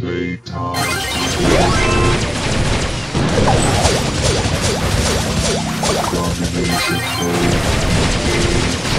Playtime. Domination mode.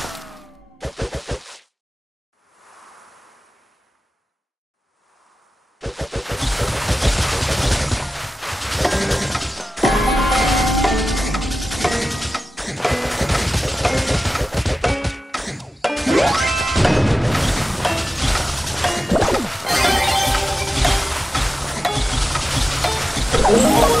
Oh!